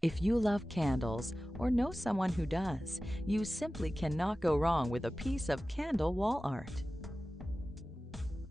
If you love candles or know someone who does, you simply cannot go wrong with a piece of candle wall art.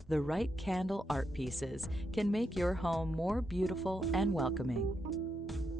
The right candle art pieces can make your home more beautiful and welcoming.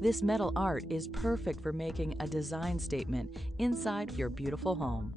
This metal art is perfect for making a design statement inside your beautiful home.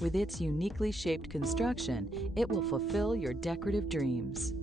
With its uniquely shaped construction, it will fulfill your decorative dreams.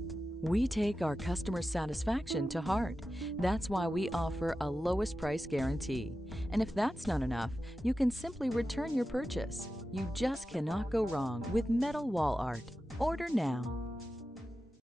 We take our customer satisfaction to heart. That's why we offer a lowest price guarantee. And if that's not enough, you can simply return your purchase. You just cannot go wrong with metal wall art. Order now.